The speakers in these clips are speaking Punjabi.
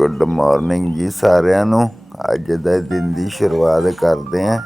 ਗੁੱਡ ਮਾਰਨਿੰਗ ਜੀ ਸਾਰਿਆਂ ਨੂੰ। ਅੱਜ ਦਾ ਦਿਨ ਦੀ ਸ਼ੁਰੂਆਤ ਕਰਦੇ ਆਂ।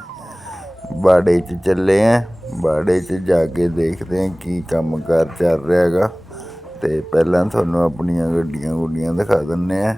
ਬਾੜੇ 'ਚ ਚੱਲੇ ਆਂ। ਬਾੜੇ 'ਚ ਜਾ ਕੇ ਦੇਖਦੇ ਆਂ ਕੀ ਕੰਮ ਕਾਰ ਚੱਲ ਰਿਹਾ ਹੈਗਾ। ਤੇ ਪਹਿਲਾਂ ਤੁਹਾਨੂੰ ਆਪਣੀਆਂ ਗੱਡੀਆਂ ਗੁੱਡੀਆਂ ਦਿਖਾ ਦਿੰਨੇ ਆ।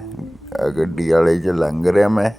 ਆ ਗੱਡੀ ਵਾਲੇ 'ਚ ਲੰਘ ਰਿਹਾ ਮੈਂ।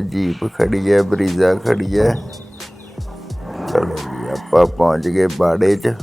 ਜੀਪ ਖੜੀ ਹੈ ਬਰੀਜ਼ਾ ਖੜੀ ਹੈ ਚਲੋ ਜੀ, ਆਪਾਂ ਪਹੁੰਚ ਗਏ ਬਾੜੇ 'ਚ।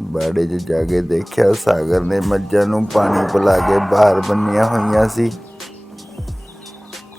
ਬਾੜੇ 'ਚ ਜਾ ਕੇ ਦੇਖਿਆ, ਸਾਗਰ ਨੇ ਮੱਝਾਂ ਨੂੰ ਪਾਣੀ ਪਿਲਾ ਕੇ ਬਾਹਰ ਬੰਨੀਆਂ ਹੋਈਆਂ ਸੀ।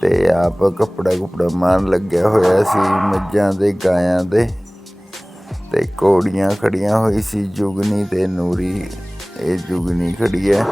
ਤੇ ਆਪ ਕੱਪੜਾ ਕੁਪੜਾ ਮਾਰਨ ਲੱਗਿਆ ਹੋਇਆ ਸੀ ਮੱਝਾਂ ਦੇ ਗਾਇਆਂ ਦੇ। ਤੇ ਕੋੜੀਆਂ ਖੜੀਆਂ ਹੋਈ ਸੀ ਜੁਗਨੀ ਤੇ ਨੂਰੀ। ਇਹ ਜੁਗਨੀ ਖੜੀ ਹੈ।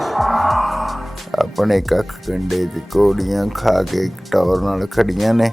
ਆਪਣੇ ਕੱਖ ਕੰਡੇ 'ਚ ਕੋੜੀਆਂ ਖਾ ਕੇ ਟੌਰ ਨਾਲ ਖੜੀਆਂ ਨੇ।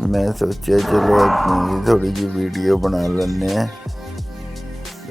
ਮੈਂ ਸੋਚਿਆ, ਚਲੋ, ਆਪਣੀ ਥੋੜੀ ਜਿਹੀ ਵੀਡੀਓ ਬਣਾ ਲੈਂਦੇ ਆ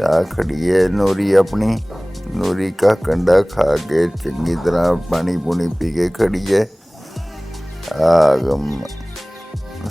ਆ ਖੜੀ ਹੈ ਨੂਰੀ ਆਪਣੀ। ਨੂਰੀ ਕਾ ਕੰਡਾ ਖਾ ਕੇ ਚੰਗੀ ਤਰ੍ਹਾਂ ਪਾਣੀ ਪੂਣੀ ਪੀ ਕੇ ਖੜੀ ਹੈ ਆ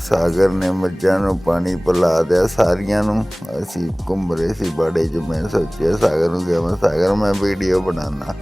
ਸਾਗਰ ਨੇ ਮੱਝਾਂ ਨੂੰ ਪਾਣੀ ਪਿਲਾ ਦਿਆ ਸਾਰੀਆਂ ਨੂੰ। ਅਸੀਂ ਘੁੰਮ ਰਹੇ ਸੀ ਬਾੜੇ 'ਚ, ਮੈਂ ਸੋਚਿਆ ਸਾਗਰ ਨੂੰ ਕਿਹਾ, ਮੈਂ ਸਾਗਰ, ਮੈਂ ਵੀਡੀਓ ਬਣਾਉਣਾ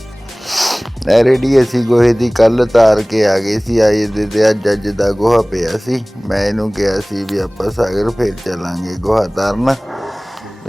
ਐ ਰੈਡੀ ਅਸੀਂ ਗੋਹੇ ਦੀ ਕੱਲ ਤਾਰ ਕੇ ਆ ਗਏ ਸੀ। ਆਏ ਦੇ ਤੇ ਅੱਜ ਅੱਜ ਦਾ ਗੋਹਾ ਪਿਆ ਸੀ। ਮੈਂ ਇਹਨੂੰ ਕਿਹਾ ਸੀ ਵੀ ਆਪਾਂ ਸਾਗਰ ਫੇਰ ਚੱਲਾਂਗੇ ਗੋਹਾ ਤਾਰਨ।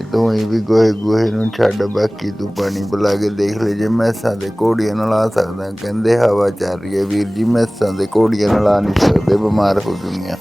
ਤੂੰ ਹੀ ਵੀ ਗੋਹੇ ਗੋਹੇ ਨੂੰ ਛੱਡ, ਬਾਕੀ ਤੂੰ ਪਾਣੀ ਪਿਲਾ ਕੇ ਦੇਖ ਲੈ, ਜੇ ਮੈਸਾਂ ਦੇ ਘੋੜੀਆਂ ਨਾਲ ਆ ਸਕਦਾ, ਕਹਿੰਦੇ ਹਵਾ ਚੱਲ ਰਹੀ ਹੈ ਵੀਰ ਜੀ, ਮੈਸਾਂ ਦੇ ਘੋੜੀਆਂ ਨਾਲ ਆ ਨਹੀਂ ਸਕਦੇ, ਬਿਮਾਰ ਹੋ ਜੂਗੀਆਂ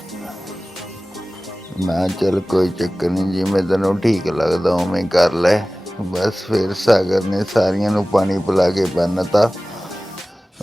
ਮੈਂ ਕਿਹਾ ਚੱਲ ਕੋਈ ਚੱਕਰ ਨਹੀਂ, ਜਿਵੇਂ ਤੈਨੂੰ ਠੀਕ ਲੱਗਦਾ, ਉਵੇਂ ਕਰ ਲੈ। ਬਸ ਫਿਰ ਸਾਗਰ ਨੇ ਸਾਰੀਆਂ ਨੂੰ ਪਾਣੀ ਪਿਲਾ ਕੇ ਬੰਨਤਾ।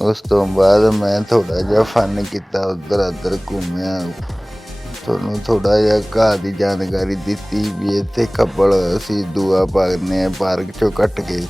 ਉਸ ਤੋਂ ਬਾਅਦ ਮੈਂ ਥੋੜਾ ਜਿਹਾ ਫਨ ਕੀਤਾ ਉਧਰ ਉਧਰ ਘੁੰਮਿਆ। ਤੁਹਾਨੂੰ ਥੋੜਾ ਜਿਹਾ ਘਾਹ ਦੀ ਜਾਣਕਾਰੀ ਦਿੱਤੀ ਵੀ ਇੱਥੇ ਖੱਬਲ ਅਸੀਂ ਦੂਆ ਪਾਗਨੇ ਪਾਰਕ ਚੋਂ ਕੱਟ ਕੇ।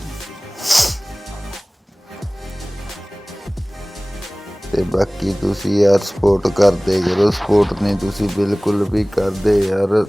ਤੇ ਬਾਕੀ ਤੁਸੀਂ ਯਾਰ ਸਪੋਰਟ ਕਰਦੇ ਕਰੋ ਸਪੋਰਟ ਨਹੀਂ ਤੁਸੀਂ ਬਿਲਕੁਲ ਵੀ ਕਰਦੇ ਯਾਰ।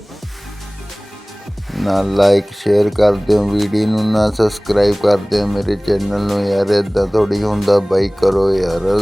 ਨਾ ਲਾਈਕ ਸ਼ੇਅਰ ਕਰਦੇ ਹੋ, ਵੀਡੀਓ ਨੂੰ ਨਾ ਸਬਸਕ੍ਰਾਈਬ ਕਰਦੇ ਹੋ ਮੇਰੇ ਚੈਨਲ ਨੂੰ ਯਾਰ ਇਦਾਂ ਥੋੜੀ ਹੁੰਦਾ, ਬਾਈ ਕਰੋ ਯਾਰ।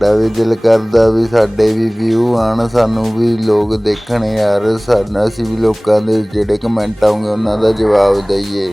ਸਾਡਾ ਵੀ ਦਿਲ ਕਰਦਾ ਵੀ ਸਾਡੇ ਵੀ ਵਿਊ ਆਣ, ਸਾਨੂੰ ਵੀ ਲੋਕ ਦੇਖਣ ਯਾਰ। ਸਾਨੂੰ ਅਸੀਂ ਵੀ ਲੋਕਾਂ ਦੇ ਜਿਹੜੇ ਕਮੈਂਟ ਆਉਂਗੇ ਉਹਨਾਂ ਦਾ ਜਵਾਬ ਦਈਏ।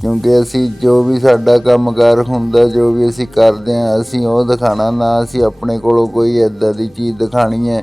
ਕਿਉਂਕਿ ਅਸੀਂ ਜੋ ਵੀ ਸਾਡਾ ਕੰਮਕਾਰ ਹੁੰਦਾ, ਜੋ ਵੀ ਅਸੀਂ ਕਰਦੇ ਹਾਂ, ਅਸੀਂ ਉਹ ਦਿਖਾਣਾ ਨਾ ਅਸੀਂ ਆਪਣੇ ਕੋਲੋਂ ਕੋਈ ਐਦਾਂ ਦੀ ਚੀਜ਼ ਦਿਖਾਣੀ ਹੈ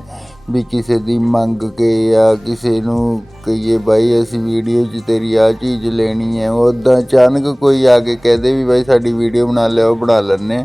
ਵੀ ਕਿਸੇ ਦੀ ਮੰਗ ਕੇ ਜਾਂ ਕਿਸੇ ਨੂੰ ਕਹੀਏ, ਬਾਈ, ਅਸੀਂ ਵੀਡੀਓ 'ਚ ਤੇਰੀ ਆ ਚੀਜ਼ ਲੈਣੀ ਹੈ। ਉਦਾਂ ਅਚਾਨਕ ਕੋਈ ਆ ਕੇ ਕਹਦੇ ਵੀ, ਬਾਈ, ਸਾਡੀ ਵੀਡੀਓ ਬਣਾ ਲਿਓ ਬਣਾ ਲੈਣੇ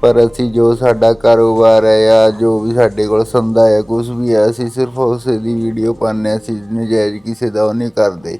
ਪਰ ਅਸੀਂ ਜੋ ਸਾਡਾ ਕਾਰੋਬਾਰ ਹੈ ਜਾਂ ਜੋ ਵੀ ਸਾਡੇ ਕੋਲ ਸੰਦਾ ਹੈ ਕੁਝ ਵੀ ਹੈ, ਅਸੀਂ ਸਿਰਫ ਉਸੇ ਦੀ ਵੀਡੀਓ ਪਾਉਂਦੇ ਹਾਂ, ਅਸੀਂ ਨਜਾਇਜ਼ ਕਿਸੇ ਦਾ ਉਹ ਨਹੀਂ ਕਰਦੇ।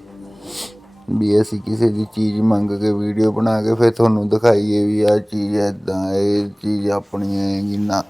ਵੀ ਅਸੀਂ ਕਿਸੇ ਦੀ ਚੀਜ਼ ਮੰਗ ਕੇ ਵੀਡੀਓ ਬਣਾ ਕੇ ਫਿਰ ਤੁਹਾਨੂੰ ਦਿਖਾਈਏ ਵੀ ਆ ਚੀਜ਼ ਐਦਾਂ ਇਹ ਚੀਜ਼ ਆਪਣੀ ਹੈਗੀ ਨਾ।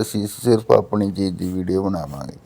ਅਸੀਂ ਸਿਰਫ ਆਪਣੀ ਚੀਜ਼ ਦੀ ਵੀਡੀਓ ਬਣਾਵਾਂਗੇ।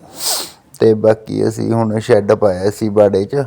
ਤੇ ਬਾਕੀ ਅਸੀਂ ਹੁਣ ਸ਼ੈੱਡ ਪਾਇਆ ਸੀ ਬਾੜੇ 'ਚ।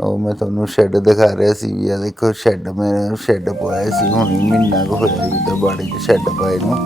ਉਹ ਮੈਂ ਤੁਹਾਨੂੰ ਸ਼ੈੱਡ ਦਿਖਾ ਰਿਹਾ ਸੀ ਵੀ ਆ ਦੇਖੋ ਸ਼ੈੱਡ ਮੈਂ ਸ਼ੈੱਡ ਪਾਇਆ ਸੀ, ਹੁਣ ਮਹੀਨਾ ਕੁ ਹੋਇਆ ਜੀ ਤਾਂ ਬਾੜੇ 'ਚ ਸ਼ੈੱਡ ਪਾਏ ਨੂੰ।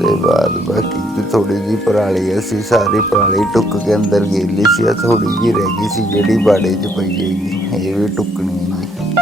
ਤੇ ਬਾਅਦ ਬਾਕੀ ਤੇ ਥੋੜੀ ਜੀ ਪਰਾਲੀ ਅਸੀਂ ਸਾਰੀ ਪਰਾਲੀ ਟੁੱਕ ਕੇ ਅੰਦਰ ਗੇਰ ਲਈ ਸੀ ਆ ਥੋੜੀ ਜੀ ਰਹਿ ਗਈ ਸੀ ਜਿਹੜੀ ਬਾੜੇ 'ਚ ਪਈ ਹੈਗੀ, ਇਹ ਵੀ ਟੁੱਕਣੀ ਹੈ ਜੀ।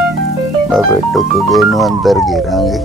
ਬਾਬੇ ਟੁੱਕ ਕੇ ਇਹਨੂੰ ਅੰਦਰ ਗੇਰਾਂਗੇ।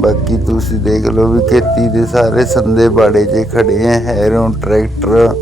ਬਾਕੀ ਤੁਸੀਂ ਦੇਖ ਲਓ ਵੀ ਖੇਤੀ ਦੇ ਸਾਰੇ ਸੰਦੇ ਬਾੜੇ 'ਚ ਖੜੇ ਆ, ਹੈਰੋਂ ਟਰੈਕਟਰ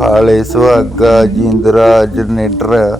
ਫਾਲੇ ਸੁਹਾਗਾ ਜਿੰਦਰਾ ਜਨਰੇਟਰ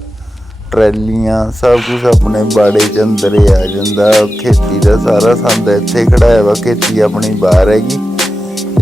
ਟਰੈਲੀਆਂ, ਸਭ ਕੁਝ ਆਪਣੇ ਬਾੜੇ ਚ ਅੰਦਰ ਆ ਜਾਂਦਾ। ਖੇਤੀ ਦਾ ਸਾਰਾ ਸੰਦ ਇੱਥੇ ਖੜਾਇਆ ਵਾ, ਖੇਤੀ ਆਪਣੀ ਬਾਹਰ ਹੈਗੀ।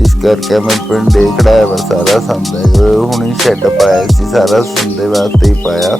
ਇਸ ਕਰਕੇ ਮੈਂ ਪਿੰਡੇ ਖੜਾਇਆ ਵਾ, ਸਾਰਾ ਸੰਦ। ਹੈ ਹੁਣ ਸ਼ੈੱਡ ਪਾਇਆ ਸੀ, ਸਾਰਾ ਸੰਦੇ ਵਾਸਤੇ ਹੀ ਪਾਇਆ।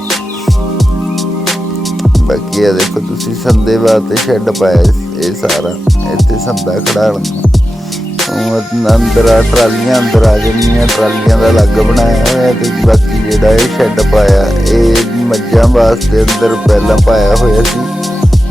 ਬਾਕੀ ਇਹ ਦੇਖੋ, ਤੁਸੀਂ ਸੰਦੇ ਵਾਸਤੇ ਸ਼ੈੱਡ ਪਾਇਆ ਇਹ ਸਾਰਾ। ਇੱਥੇ ਸੰਦਾ ਖੜਾਉਣ ਨੂੰ। ਅੰਦਰ ਆ, ਟਰਾਲੀਆਂ ਅੰਦਰ ਆ ਜਾਂਦੀਆਂ ਟਰਾਲੀਆਂ ਦਾ ਅਲੱਗ ਬਣਾਇਆ ਹੋਇਆ ਤੇ ਬਾਕੀ ਜਿਹੜਾ ਇਹ ਸ਼ੈੱਡ ਪਾਇਆ, ਇਹ ਮੱਝਾਂ ਵਾਸਤੇ ਅੰਦਰ ਪਹਿਲਾਂ ਪਾਇਆ ਹੋਇਆ ਸੀ।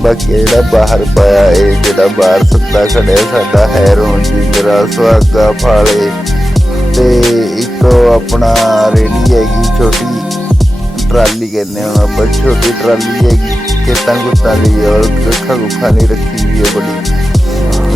ਬਾਕੀ ਜਿਹੜਾ ਬਾਹਰ ਪਾਇਆ, ਇਹ ਜਿਹੜਾ ਬਾਹਰ ਸੱਤਾ ਖੜਿਆ ਸਾਡਾ ਹੈਰੋਂ ਜਿੰਦਰਾ ਸੁਹਾਗਾ ਫਾਲੇ। ਤੇ ਇੱਕ ਆਪਣਾ ਰੇੜੀ ਹੈਗੀ, ਛੋਟੀ ਟਰਾਲੀ ਕਹਿੰਦੇ ਹਾਂ ਆਪਾਂ, ਛੋਟੀ ਟਰਾਲੀ ਹੈਗੀ, ਖੇਤਾਂ ਕੁੱਤਾਂ ਲਈ, ਔਰ ਕੱਖਾਂ ਗੁੱਖਾਂ ਲਈ ਰੱਖੀ ਹੋਈ ਹੈ ਬੜੀ।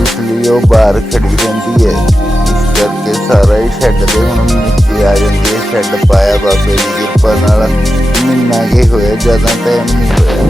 ਇਸ ਲਈ ਉਹ ਬਾਹਰ ਖੜੀ ਰਹਿੰਦੀ ਹੈ ਇਸ ਕਰਕੇ ਸਾਰਾ ਹੀ ਸ਼ੈੱਡ ਦੇ, ਹੁਣ ਨੀਚੇ ਆ ਜਾਂਦੀ ਹੈ ਸ਼ੈੱਡ ਪਾਇਆ ਬਾਬੇ ਦੀ ਕਿਰਪਾ ਨਾਲ। ਮਿੰਨਾ ਕੇ ਹੋਇਆ, ਜ਼ਿਆਦਾ ਟਾਈਮ ਨਹੀਂ ਹੋਇਆ।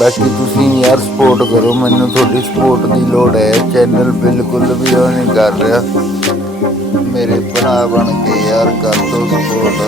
ਬਾਕੀ ਤੁਸੀਂ ਯਾਰ ਸਪੋਰਟ ਕਰੋ, ਮੈਨੂੰ ਤੁਹਾਡੀ ਸਪੋਰਟ ਦੀ ਲੋੜ ਹੈ ਚੈਨਲ ਬਿਲਕੁਲ ਵੀ ਉਹ ਨਹੀਂ ਕਰ ਰਿਹਾ। ਮੇਰੇ ਭਰਾ ਬਣ ਕੇ ਯਾਰ ਕਰ ਦੋ ਸਪੋਰਟ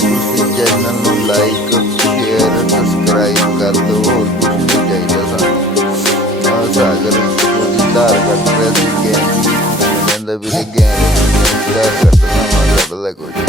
ਤੁਸੀਂ ਚੈਨਲ ਨੂੰ like live it again. Love, love, love, love, love, love, love, love,